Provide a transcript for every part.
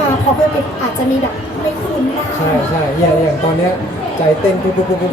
มาพอเพื่อนอาจจะมีแบบไม่คุ้นหน้ใช่ใช่อย่างอย่างตอนเนี้ยใจเต้นปุ๊บปุ๊บปุ๊บปุ๊บ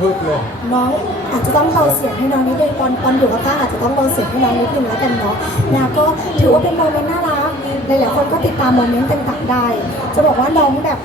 ปุ๊บเลยน้องอาจจะต้องเบาเสียงให้น้องนิดนึงตอนตอนอยู่กับข้างอาจจะต้องเบาเสียงให้น้องนิดนึงแล้วกันเนาะนะก็ถือว่าเป็นโมเมนต์น่ารักหลายๆคนก็ติดตามโมเมนต์ต่างๆได้ จะบอกว่าน้องแบบ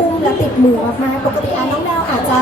อุ้มและติดมือมากๆปกติอะน้องแมวอาจจะ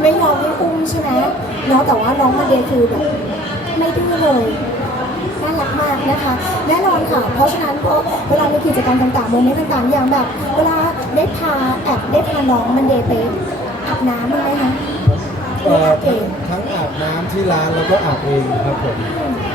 ไม่ยอมให้อุ้มใช่ไหมเนาะแต่ว่าน้องมาเดย์คือแบบไม่ดื้อเลย น่ารักมากนะคะ แน่นอนค่ะ เพราะฉะนั้นก็เวลามีกิจกรรมต่างๆโมเมนต์ต่างๆ อย่างแบบ เวลาได้พาแอบได้พาน้องมันเดย์ไปอาบน้ำมั้างไหมคะเอ่อทั้งทั้งอาบน้ำที่ร้านแล้วก็อาบเองครับผม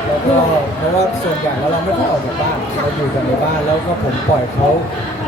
แล้วก็เพราะว่าส่วนใหญ่แล้วเราไม่ค่อยออกจากบ้านเราอยู่แต่ในบ้านแล้วก็ผมปล่อยเขา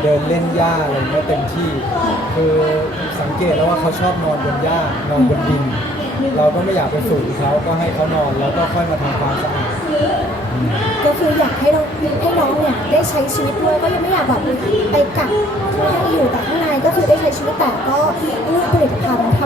เดินเล่นหญ้าอะไรเงี้ยเต็มที่ คือสังเกตแล้วว่าเขาชอบนอนบนหญ้านอนบนดิน เราก็ไม่อยากไปสูงเขาก็ให้เขานอนแล้วก็ค่อยมาทำความสะอาดก็คืออยากให้น้องให้น้องเนี่ยได้ใช้ชีวิตด้วยก็ยังไม่อยากแบบไปกักที่อยู่แต่ข้างในก็คือได้ใช้ชีวิตแต่ก็เลือก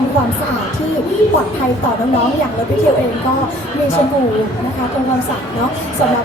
ทำความสะอาดที่ปลอดภัยต่อน้องๆ อย่างรถพิเทลเองก็มีแชมพูนะคะทำความสะอาดเนาะสำหรับ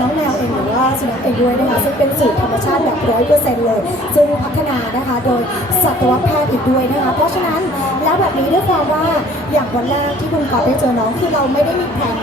น้องแมวเองหรือว่าสุนัขเองด้วยนะคะซึ่งเป็นสูตรธรรมชาติแบบร้อยเปอร์เซ็นต์เลยซึ่งพัฒนานะคะโดยสัตวแพทย์อีกด้วยนะคะ เพราะฉะนั้นแล้วแบบนี้ด้วยความว่าอย่างวันแรกที่คุณกอฟได้เจอน้องคือเราไม่ได้มีแผน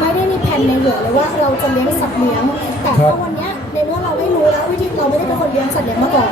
ไม่ได้มีแผนในหัวเลยว่าเราจะเลี้ยงสัตว์เลี้ยง แต่ครัถ้าบวันเนี้ยในเมื่อเราไม่รู้แล้ววิธีเราไม่ได้เป็นคนเลี้ยงสัตว์เลี้ยงมาก่อน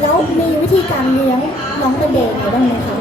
แล้วมีวิธีการเลี้ยงน้องเป็นเด็กไหนบ้างไหมคะ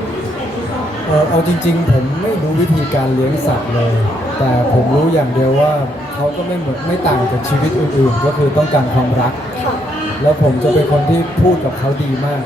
เอ่อเอาจริง ๆ ผมไม่รู้วิธีการเลี้ยงสัตว์เลย แต่ผมรู้อย่างเดียวว่าเขาก็ไม่เหมือนไม่ต่างจากชีวิตอื่นๆ ก็คือต้องการความรัก ค่ะ แล้วผมจะเป็นคนที่พูดกับเขาดีมาก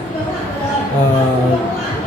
เอ่อ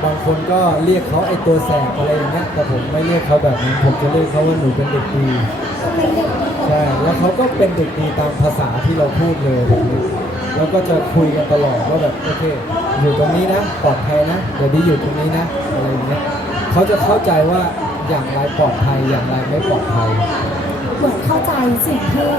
บางคนก็เรียกเขาไอตัวแสบอะไรอย่างเงี้ย แต่ผมไม่เรียกเขาแบบนั้น ผมจะเรียกเขาว่าหนูเป็นเด็กดีเป็นเด็กใช่ แล้วเขาก็เป็นเด็กดีตามภาษาที่เราพูดเลยแบบนี้ แล้วก็จะคุยกันตลอดว่าแบบโอเค อยู่ตรงนี้นะปลอดภัยนะเดี๋ยวนี้อยู่ตรงนี้นะอะไรอย่างเงี้ยเขาจะเข้าใจว่าอย่างไรปลอดภัยอย่างไรไม่ปลอดภัย เหมือนเข้าใจสิ่งที่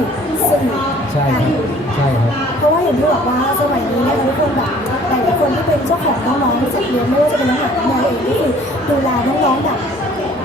สื่อใช่กัครับใช่ครับ เพราะว่าอย่างที่บอกว่าสมัยนี้เนี่ยทุกคนแบบหลายๆคนที่เป็นเจ้าของน้องๆสัตว์เลี้ยงไม่ว่าจะเป็นน้องหมาน้องแมวเองก็คือดูแลน้องๆแบบ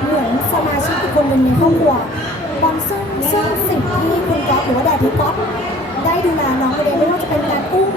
เหมือนสมาชิกอีกคนหนึ่งในครอบครัวบางซึ่งซึ่งสิ่งที่คุณก๊อฟหรือว่าแดดพี่ก๊อฟ ได้ดูแลน้องไปเองไม่ว่าจะเป็นการอุ้ม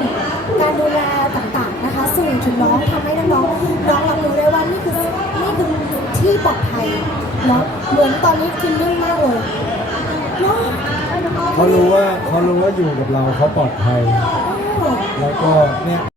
การดูแลต่างๆนะคะสื่อถึงน้องทำให้น้องน้องรับรู้ได้ว่านี่คือนี่คือที่ปลอดภัยเนาะเหมือนตอนนี้คิมนิ่งมากเลยเนาะเขารู้ว่าเขารู้ว่าอยู่กับเราเขาปลอดภัย แล้วก็เนี่ย